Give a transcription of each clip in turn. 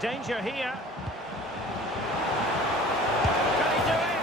Danger here. Can he do it?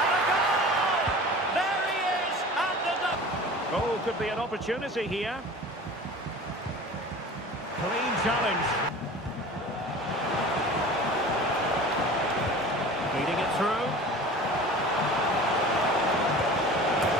And a goal! There he is could be an opportunity here. Clean challenge. Feeding it through.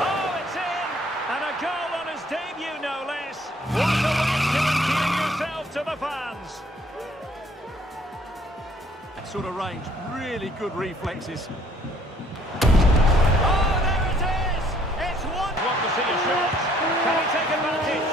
Oh, it's in! And a goal on his debut, no less. What a way to endear yourself to the fans. That sort of range, really good reflexes. Oh, there it is! It's one. Want to see a shot? Can he take advantage?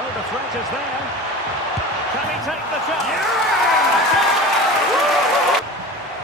Oh, the threat is there. Can he take the chance?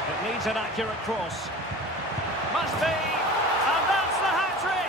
It needs an accurate cross. Must be. And that's the hat-trick!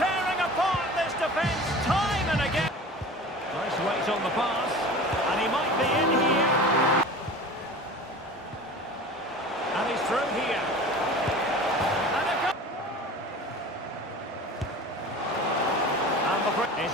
Tearing apart this defence time and again. Nice weight on the pass. And he might be in here.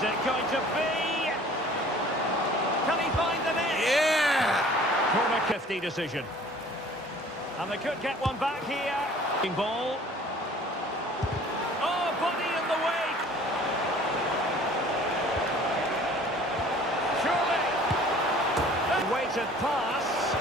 Is it going to be? Can he find the net? Yeah! Corner 50 decision. And they could get one back here. Ball. Oh, body in the way. Surely. A weighted pass.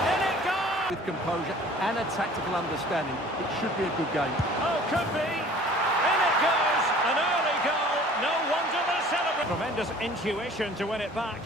In it goes. With composure and a tactical understanding, it should be a good game. Oh, could be. In it goes. An early goal. No wonder they're celebrating. Tremendous intuition to win it back.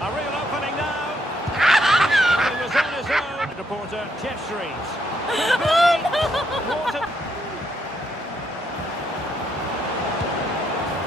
A real opening now. He was on his own. Reporter Jeff Streets. Could oh, be. What a-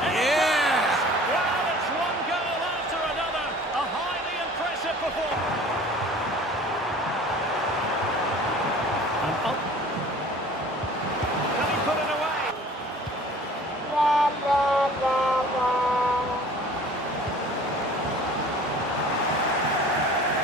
And it Yeah! goes. Well, it's one goal after another. A highly impressive performance. And up. Can he put it away?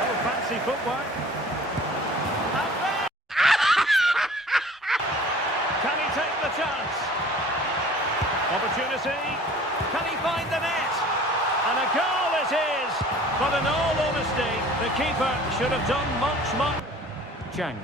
Oh, fancy footwork. And there- Can he take the chance? Opportunity. Can he find the net? And a goal it is. But in all honesty, the keeper should have done much, much. Chang.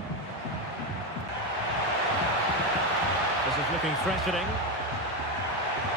This is looking threatening.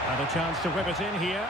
And a chance to whip it in here.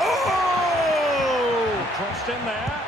Oh! Crossed in there.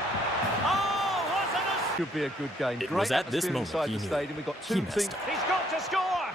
Oh, wasn't a... Should be a good game. It Great was at this atmosphere moment inside he the knew stadium. We've got he two messed up. He's got to score.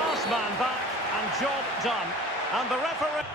Last man back and job done. And the referee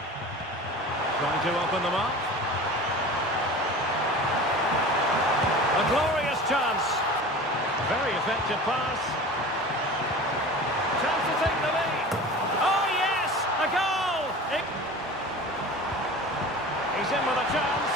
trying to open them up. A glorious chance. Very effective pass. Chance to take the lead. Oh yes, a goal. It- He's in with a chance.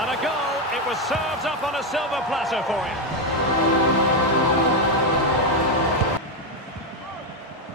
And a goal. It was served up on a silver platter for him.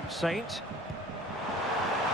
Saint.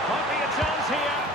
Might be a chance here.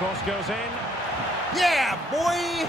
Cross goes in. Yeah, boy!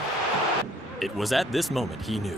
It was at this moment he knew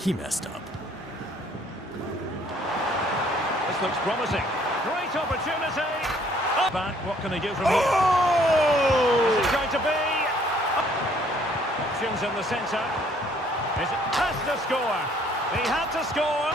he messed up. This looks promising. Great opportunity. Oh. Up back. What can they do from here? Oh! Is it going to be? Options in the centre. Is it has to score? He had to score.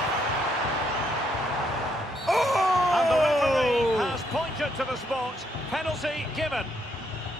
Oh! And the referee oh! has pointed to the spot. Penalty given.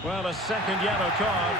Well, a second yellow card.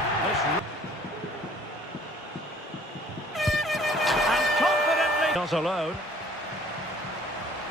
And confidently not alone.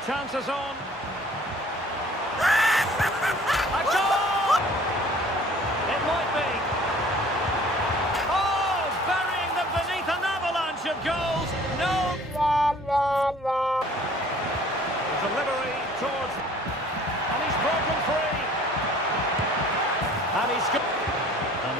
Chances on.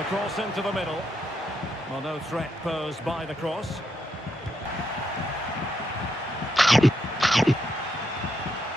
cross into the middle. Well, no threat posed by the cross.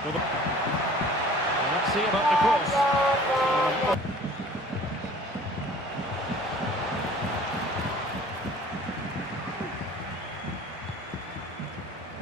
Well, let's see about the cross.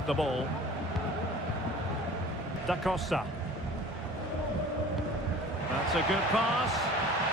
The ball. Da Costa. That's a good pass.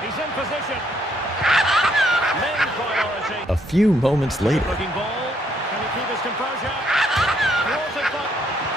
He's in position. A few moments later, Looking ball. Can he keep his composure? Water but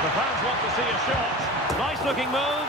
The fans want to see a shot. Nice looking move.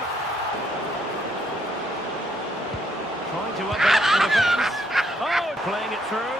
Trying to open up the defence. Oh, playing it through.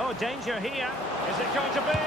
Oh, danger here. Is it going to be?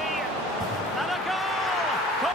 And a goal!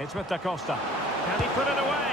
It's with Da Costa. Can he put it away?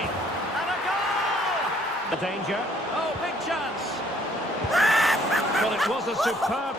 And a goal! The danger. Oh, big chance. Well, it was a superb.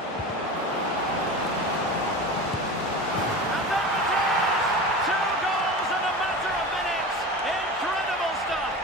And there it is! Two goals in a matter of minutes. Incredible stuff.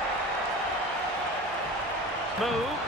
Move.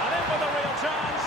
And in with a real chance.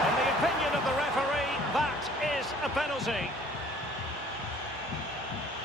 In the opinion of the referee, that is a penalty.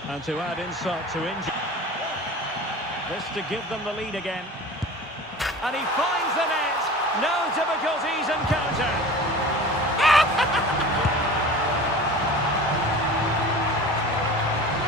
And to add insult to injury. This to give them the lead again. And he finds the net. No difficulties in counter.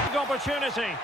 Big opportunity.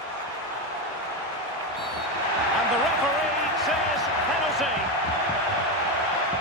And the referee says penalty.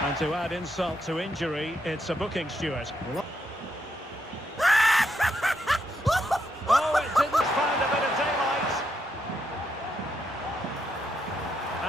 And to add insult to injury, it's a booking, Stewart.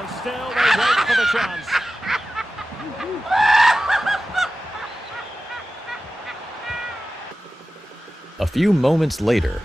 And still they wait for the chance. a few moments later,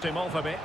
him off a bit.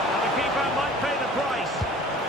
And the keeper might pay the price.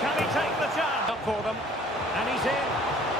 Can he take the chance? Up for them. And he's in.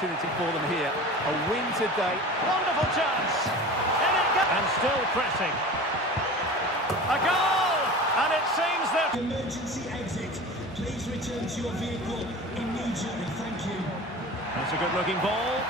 Opportunity for them here. A win today. Wonderful chance. In it goes. And still pressing. A goal! And it seems that... Emergency exit. Please return to your vehicle immediately. Thank you. That's a good looking ball.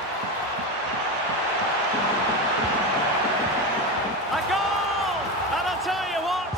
A goal! And I'll tell you what.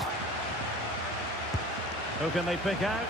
Who can they pick out?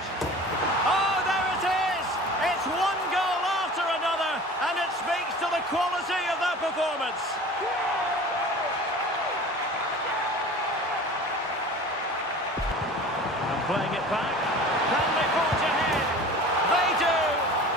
Oh, there it is! It's one goal after another, and it speaks to the quality of that performance. And playing it back. Can they forge ahead? They do!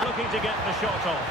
Looking to get the shot off.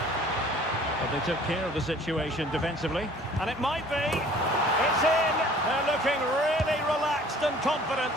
But they took care of the situation defensively. And it might be. It's in. They're looking really relaxed and confident.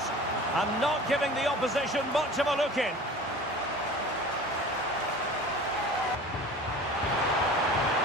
And not giving the opposition much of a look in.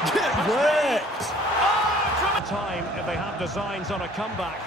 Worked! Time if they have designs on a comeback.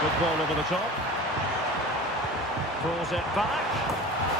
Good ball over the top. Pulls it back.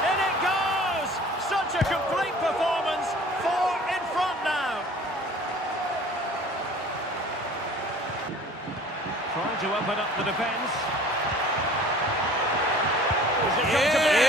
In it goes! Such a complete performance. Four in front now. Trying to open up the defence. Is it going to be?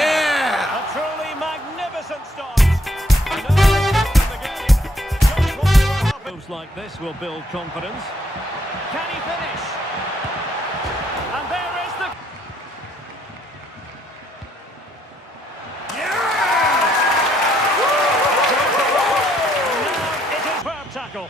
A truly magnificent start. Like this will build confidence. Can he finish? And there is the... And now it is firm tackle.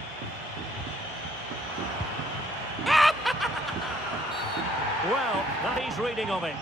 Well, that reading of it.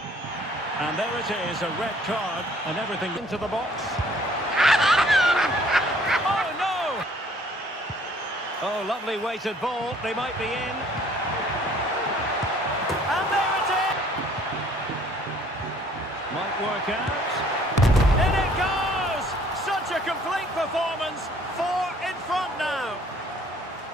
And there it is, a red card, and everything into the box. Oh, no! Oh, lovely weighted ball. They might be in. And there it is! Might work out.